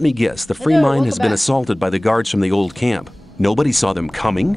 Let me guess, the free Hello, mine has welcome been assaulted by the guards from the old camp. Nobody saw them coming?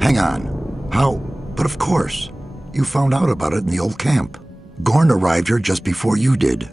Hang on. How? But of course. You found out about it in the old camp. Gorn arrived here just before you did.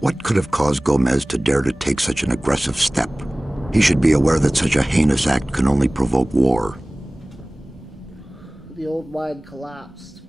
What could have caused Gomez to dare to take such an aggressive step? He should be aware that such a heinous act can only provoke war. The old mine collapsed.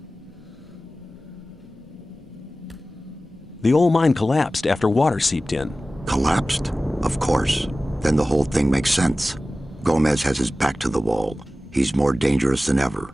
The old mine collapsed after water seeped in. Collapsed? Of course. Then the whole thing makes sense. Gomez has his back to the wall. He's more dangerous than ever.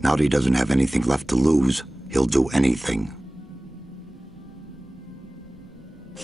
Now that he doesn't have anything left to lose, he'll do anything.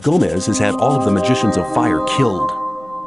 Gomez has had all of the magicians of fire killed.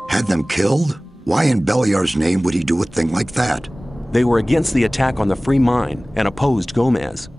Had them killed? Why in Beliar's name would he do a thing like that? They were against the attack on the free mine and opposed Gomez.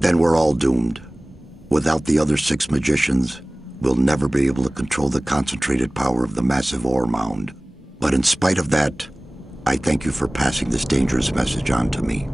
Then we're all doomed. Without the other six magicians, we'll never be able to control the concentrated power of the massive ore mound. But in spite of that, I thank you for passing this dangerous message on to me.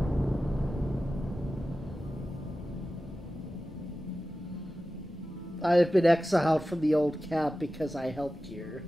I have been exiled from the old camp because I helped you.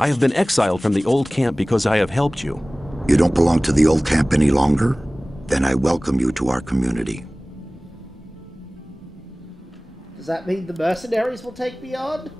I have been exiled from the old camp because I have helped you. You don't belong to the old camp any longer? Then I welcome you to our community. Does that mean the mercenaries will take me on?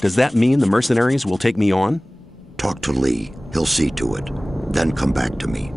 Does that mean the mercenaries will take me on? Talk to Lee. He'll see to it. Then come back to me.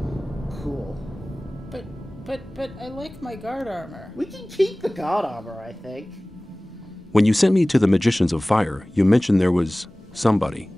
Cool. But, but, but I like my guard armor. We can keep the guard armor, I think. When you sent me to the Magicians of Fire, you mentioned there was somebody.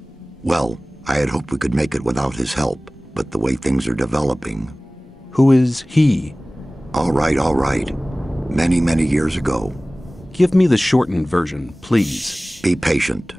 Well, I had hoped we could make it without his help, but the way things are developing. Who is he? All right, all right. Many, many years ago. Give me the shortened version, please. Be patient.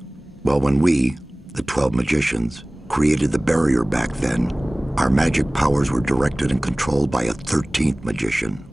Well, when we, the Twelve Magicians, created the barrier back then, our magic powers were directed and controlled by a 13th magician.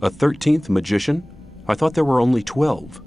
A 13th magician? I thought there were only 12.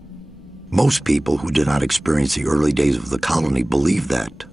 Most people who did not experience the early days of the colony believe that.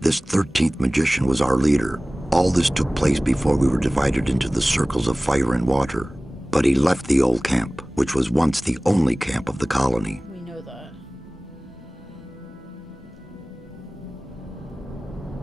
This 13th magician was our leader. All this took place before we were divided into the circles of fire and water. But he left the old camp, which was once the only camp of the colony. We know that.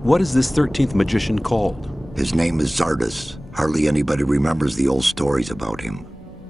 What is this 13th magician called? His name is Xardas. Hardly anybody remembers the old stories about him.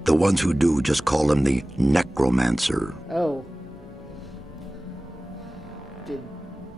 The ones who do just call him the Necromancer. Oh.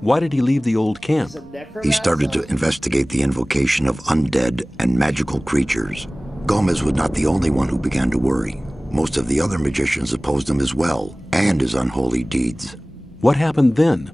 Why did he leave the old camp? is a necromancer? He started to investigate the invocation of undead and magical creatures. Gomez was not the only one who began to worry. Most of the other magicians opposed him as well, and his unholy deeds. What happened then?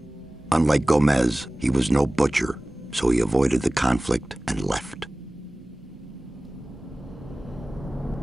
Unlike Gomez, he was no butcher, so he avoided the conflict and left.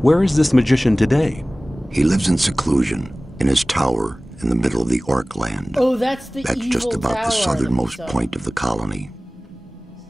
Where is this magician today? He lives in seclusion, in his tower in the middle of the Orc land. Oh, that's the That's evil just about tower the southernmost that we saw. point of the colony.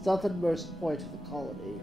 southernmost point of the colony.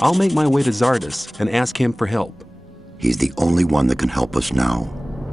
I'll make my way to Xardas and ask him for help. He's the only one that can help us now.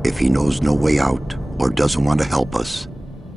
If he knows no way out or doesn't want to help us,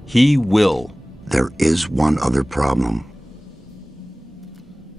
He will. there is one other problem.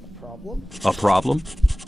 A problem? A problem?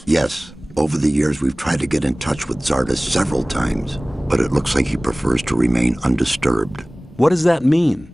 Yes, over the years we've tried to get in touch with Xardas several times, but it looks like he prefers to remain undisturbed. What does that mean?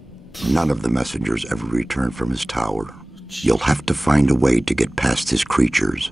None of the messengers ever returned from his tower. You'll have to find a way to get past his creatures.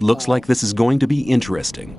Looks like this is going to be interesting.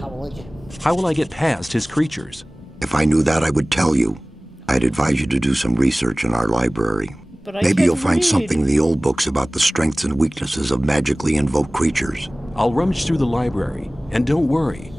How will I get? How will I get past his creatures? If I knew that, I would tell you. I'd advise you to do some research in our library. But I Maybe you'll find read. something in the old books about the strengths and weaknesses of magically invoked creatures. I'll rummage through the library, and don't worry.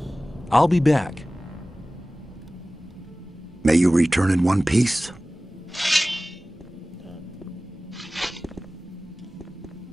I'll be back. May you return in one piece.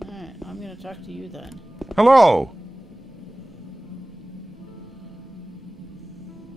Alright, I'm gonna talk to you then. Hello.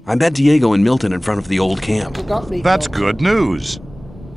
I met Diego and Milten in front of the old camp. That's good news.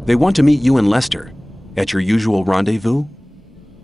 They want to meet you and Lester at your usual rendezvous.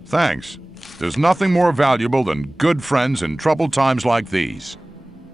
Thanks. There's nothing more valuable than good friends in troubled times like these.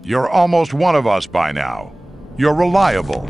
You're almost one of us by now. You're reliable.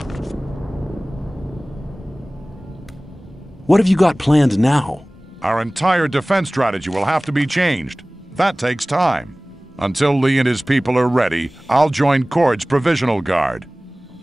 What have you got planned now? Our entire defense strategy will have to be changed. That takes time. Until Lee and his people are ready, I'll join Cord's provisional guard.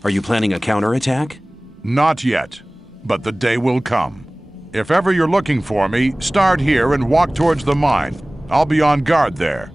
Are you planning a counterattack? Not yet, but the day will come. If ever you're looking for me, start here and walk towards the mine. I'll be on guard there.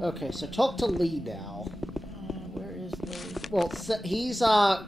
Okay, so talk to Lee now. Uh, where is Lee? Well, s he's uh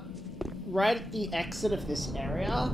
right at the exit of this area.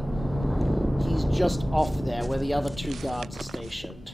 He's just off there where the other two guards are stationed.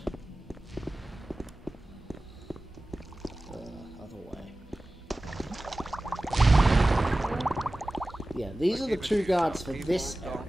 Uh, other way. Yeah, these are the two guards for this area.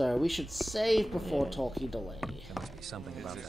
So we should save before talking to Lee.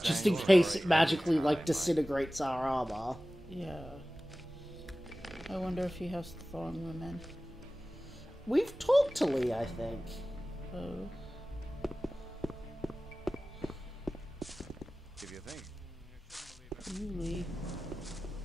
Just in case it magically, like, disintegrates our armor. Yeah. I wonder if he has thorn women. We've talked to Lee, I think. Oh. Give You a thing Lee.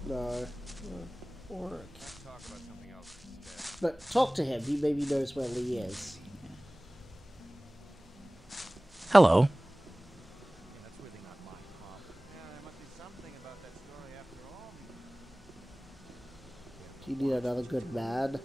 No. Orc. But talk to him. He maybe knows where Lee is. Hello. Do you need another good man?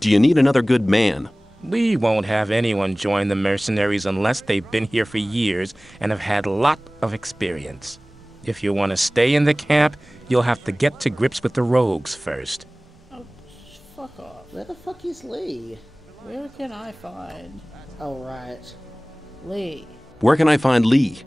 Do you need another good man? We won't have anyone join the mercenaries unless they've been here for years and have had a lot of experience. If you want to stay in the camp, you'll have to get to grips with the rogues first. Oh, fuck off. Where the fuck is Lee? Where can I find Oh, right. Lee? Where can I find Lee?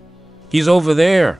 He's over there.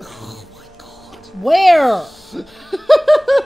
Oh my god. Where?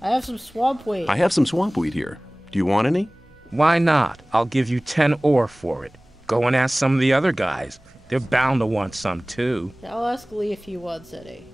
I have some swamp weed. I have some swamp weed here. Do you want any? Why not? I'll give you 10 ore for it. Go and ask some of the other guys. They're bound to want some too. I'll ask Lee if he wants any.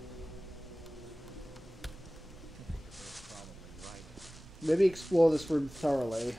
Maybe explore this room thoroughly.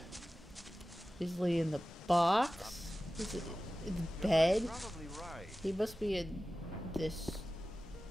Is Lee in the box? Is it in the bed? Right. He must be in this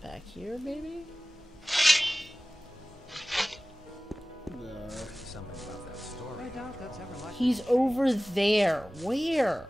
back here, maybe? No. He's over there. Where?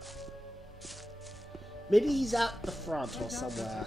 Maybe he's out the front or somewhere.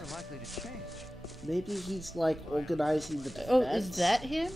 Maybe he's like organizing the defense. Oh, is that him?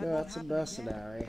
No, that's a mercenary.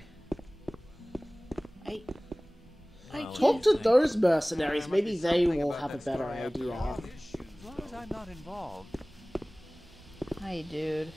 Eh? I. I Talk to those mercenaries. Maybe they will have a better idea. As long as I'm not involved, Hi, dude.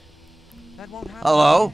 that won't happen. Hello?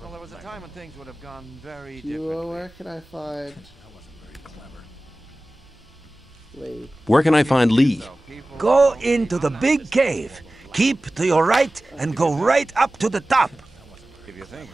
Well, there was a time when things would have gone very You, differently. where can I find Lee? Where can I find Lee? Go into the big cave. Keep to your right and go right up to the top. if you think.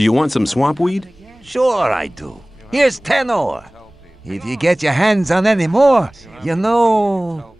Do you want some swamp weed? Sure I do. Here's ten ore. If you get your hands on any more, you know.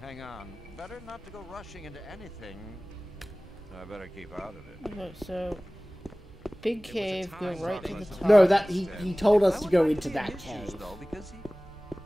Hang on. Better not to go rushing into anything. I better keep out of it. Okay, so. Big cave, go right to the top. No, that he he told us to go into that cave. Though, because he,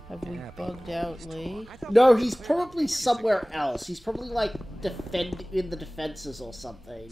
Have we bugged out Lee? No, he's probably somewhere else. He's probably like defend in the defenses or something.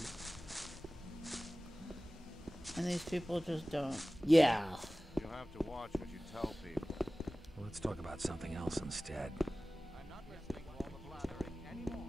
And these people just don't. Yeah. you have to watch what you tell people. Let's talk about something else instead. I'm not listening to all the blathering anymore.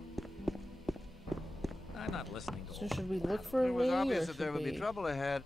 I'm not listening So should we look for It was obvious that there would be trouble ahead.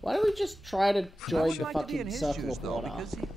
Why don't we just try to join the like be fucking circle shoes, of though, water? because he-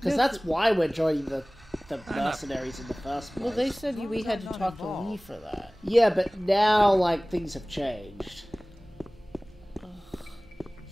Because that's why we're joining the the mercenaries in the first place. Well, they said we had to not talk to. Lee for that. Yeah, but now like things have changed.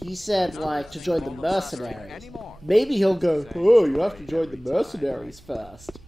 He said like to join the mercenaries. Maybe he'll go. Oh, you have to join the mercenaries first.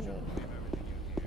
Mm,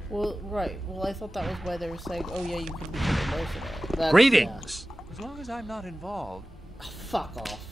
well, right. Well, I thought that was why they were saying, "Oh yeah, you can become a mercenary." That's- Greetings. As long as I'm not involved. yeah. Fuck off.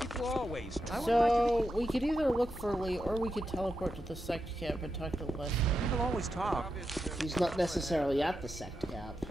People always I would like to So we could either look for Lee, or we could teleport to the sect camp and talk to Leslie. People always talk. He's not necessarily at the sect camp.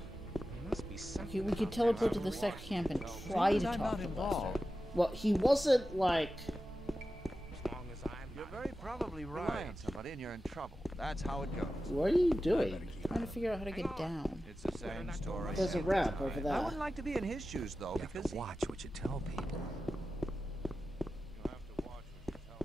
Must be something. We could teleport to the sect camp and try to long as I'm talk not to involved. Lester. Well, he wasn't like. As long as I'm You're very probably right. on somebody and you're in trouble. That's how it goes. What are you doing? Trying to figure out how to get down. It's It's the same story. There's a every over time. over I wouldn't like to be in his shoes though, You because watch what you tell people. You have to watch what you tell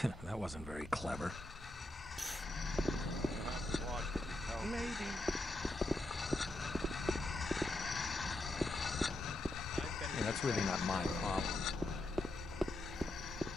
people. that wasn't very clever. You have to watch what you tell Maybe. Yeah, that's really not my problem.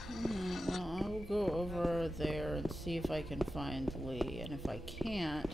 Hmm, well, I will go over there and see if I can find Lee, and if I can't,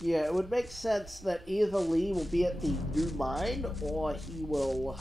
Yeah, it would make sense that either Lee will be at the new mine or he will.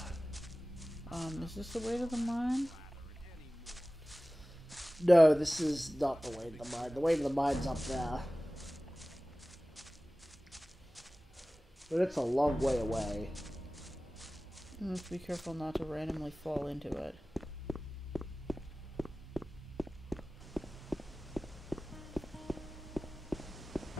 um, is this the way to the mine? No, this is not the way to the mine. The way to the mine's up there. But it's a long way away. I must be careful not to randomly fall into it.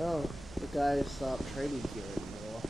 Oh, the guy's stopped trading here anymore.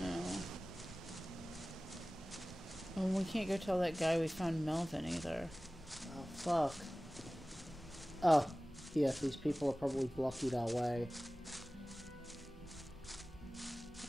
No. And we can't go tell that guy we found Melvin either. Oh, fuck. Oh, yeah, these people are probably blocking our way.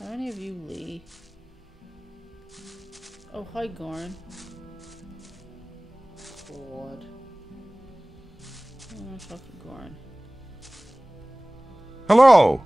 Are any of you Lee? Oh, hi, Gorn. Lord. Oh, I want to talk to Gorn. Hello!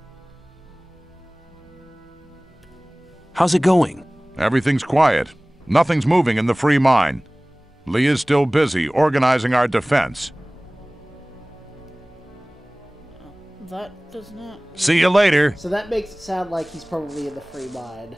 How's it going? Everything's quiet. Nothing's moving in the free mine. Lee is still busy organizing our defense. That does not. See you later. So that makes it sound like he's probably in the free mine.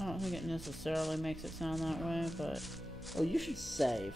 I don't think it necessarily makes it sound that way, but Oh, you should save.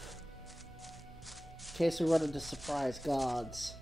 In case we run into surprise guards.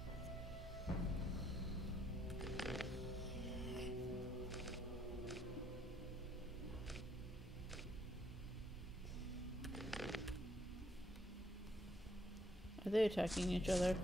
Are they attacking each other?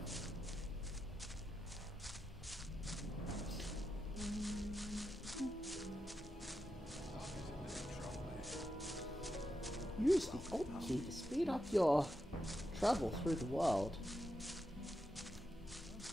Use the Alt key to speed up your travel through the world.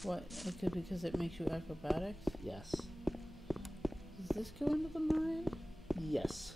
What? It could because it makes you acrobatics? Yes. Does this go into the mine? Yes.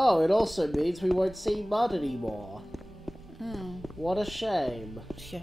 Oh, it also means we won't see mud anymore. Oh, What a shame. yeah.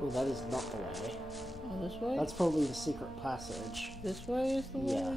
Oh, that is not the way. Oh, this way? That's probably the secret passage. This way is the way? Yeah.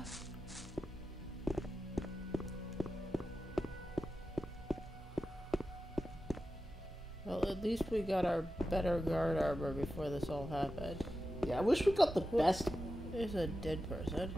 Least we got our better guard armor before this all happened. Yeah, I wish we got the best There's a dead person.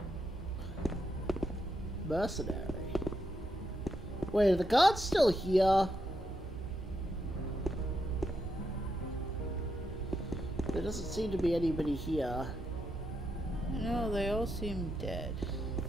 mercenary. Wait, are the guards still here? There doesn't seem to be anybody here. No, they all seem dead.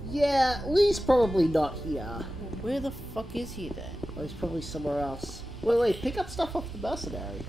Yeah, Lee's probably not here. Where the fuck is he then? Oh, he's probably somewhere else. Wait, wait, pick up stuff off the mercenary.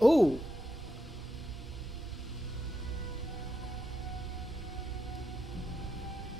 Oh!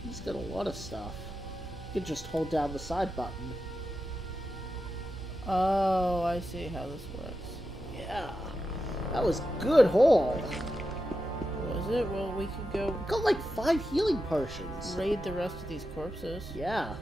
He's got a lot of stuff. You can just hold down the side button. Oh, I see how this works. Yeah. That was good haul. Was it? Well, we could go Got like five healing potions. raid the rest of these corpses. Yeah.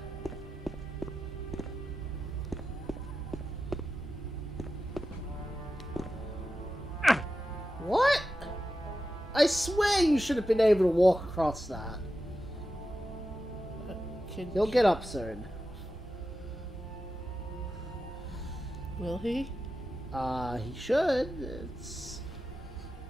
What? I swear you should have been able to walk across that. Could, He'll get up soon. will he? Uh, he should. It's.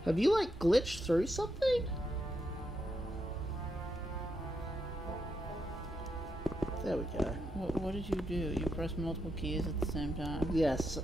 Have you, like, glitched through something? There we go. What, what did you do? You pressed multiple keys at the same time? Yes.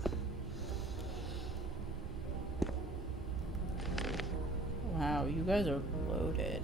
Wow, you guys are loaded.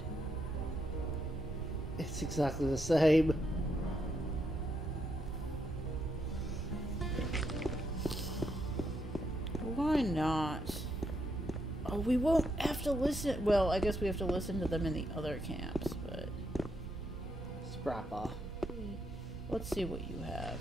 It's exactly the same. Why not? Oh, we won't have to listen. Well, I guess we have to listen to them in the other camps, but Scrapper. let's see what you have.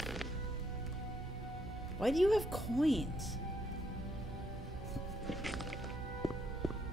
Why do you have coins?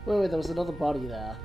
Wait, wait, there was another body there.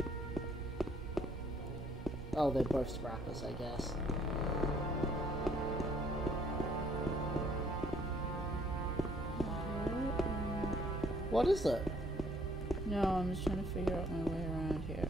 Oh, they're both scrappers, I guess. Um. What is it? No, I'm just trying to figure out my way around here.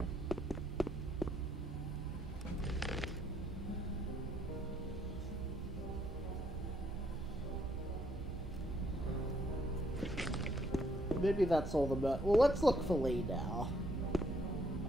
Maybe that's all the mo- Well, let's look for Lee now.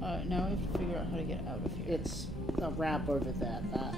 Uh, now we have to figure out how to get out of here. It's a ramp over there. That.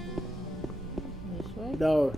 this way? No.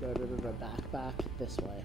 No, no, no, no. Back, back. This way.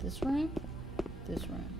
This ramp? This ramp.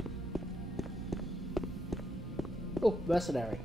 Oh, mercenary.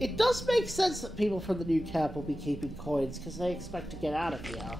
It does make sense that people from the new camp will be keeping coins because they expect to get out of here.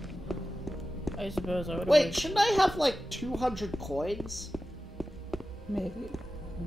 I suppose I would. Wait, shouldn't I have like 200 coins? maybe.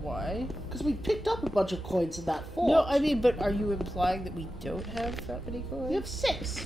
Why? Because we picked up a bunch of coins in that fort. No, I mean, but are you implying that we don't have that many coins? we have six.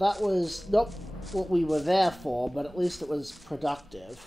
That was not what we were there for, but at least it was productive.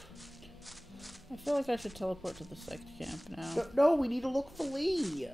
I feel like I should teleport to the sect camp now. But no, we need to look for Lee.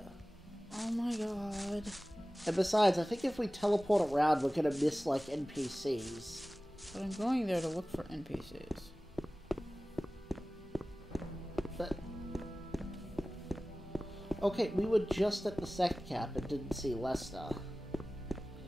Oh my god. And besides, I think if we teleport around, we're gonna miss like NPCs. But I'm going there to look for NPCs. But okay, we were just at the sect camp and didn't see Lester.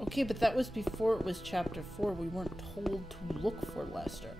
Okay, but that was before it was chapter 4. We weren't told to look for Lester.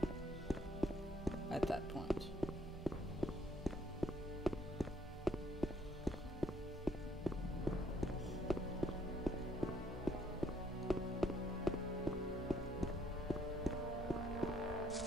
At that point.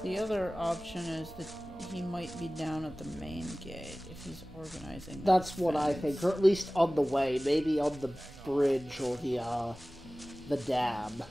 The other option is that he might be down at the main gate if he's organizing. That's what I think, or at least on the way, maybe on the bridge or the uh, the dam.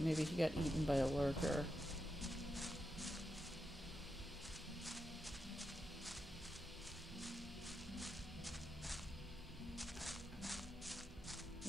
Maybe he got eaten by a lurker.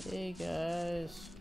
Hey guys.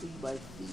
See my feet.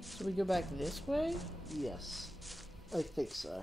So we go back this way? Yes, I think so.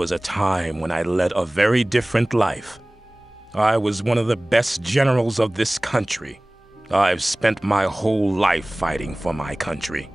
Was a time when I led a very different life. I was one of the best generals of this country. I've spent my whole life fighting for my country.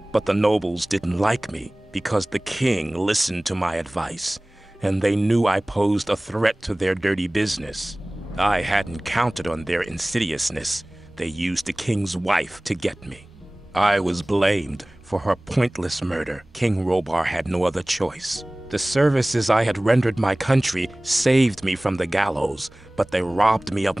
But the nobles didn't like me because the king listened to my advice, and they knew I posed a threat to their dirty business. I hadn't counted on their insidiousness. They used the king's wife to get me. I was blamed for her pointless murder. King Rhobar had no other choice. The services I had rendered my country saved me from the gallows, but they robbed me of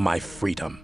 my freedom.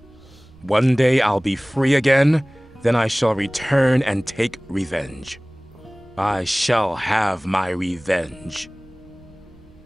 One day I'll be free again, then I shall return and take revenge. I shall have my revenge.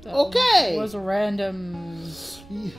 That Okay. Was a random story.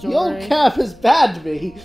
The old cap has banned me.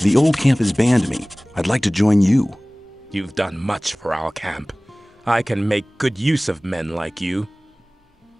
The old camp has banned me. I'd like to join you. You've done much for our camp. I can make good use of men like you.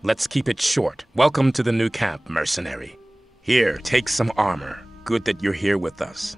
Let's keep it short. Welcome to the new camp, mercenary. Here, take some armor. Good that you're here with us.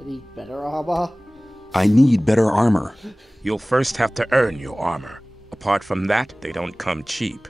Any better armor? I need better armor. You'll first have to earn your armor. Apart from that, they don't come cheap.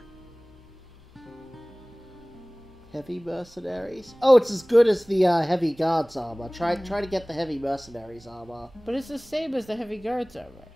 Heavy mercenaries? Oh, it's as good as the uh, heavy guards armor. Try try to get the heavy mercenaries armor. But it's the same as the heavy guards armor.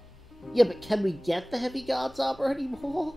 Yeah, but can we get the heavy guards armor anymore?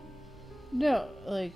No, like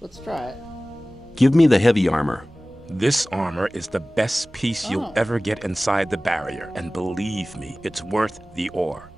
Let's try it. Give me the heavy armor. This armor is the best piece you'll Oh. ever get inside the barrier, and believe me, it's worth the ore.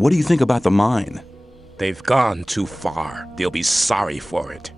What do you think about the mine? They've gone too far. They'll be sorry for it.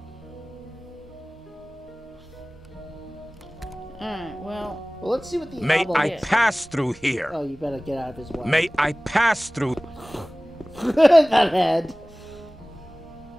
Alright, well Well, let's see what the May armor I looks like. pass through here? Oh, you better get out of his way. May I pass through? that head.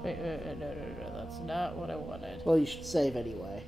wait, wait, wait, no, no, no, that's not what I wanted. Well, you should save anyway.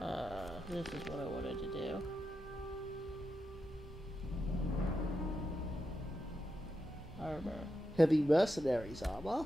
Uh, this is what I wanted to do. Armor. Heavy mercenaries armor.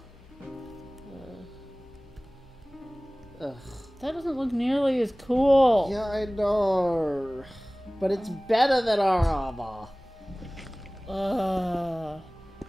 Ugh. That doesn't look nearly as cool. Yeah, I know. But it's better than our armor. Uh,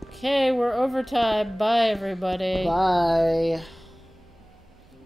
okay, we're overtime. Bye, everybody. Bye.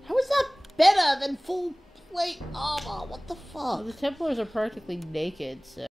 How is that better than full plate armor? What the fuck? The Templars are practically naked, so.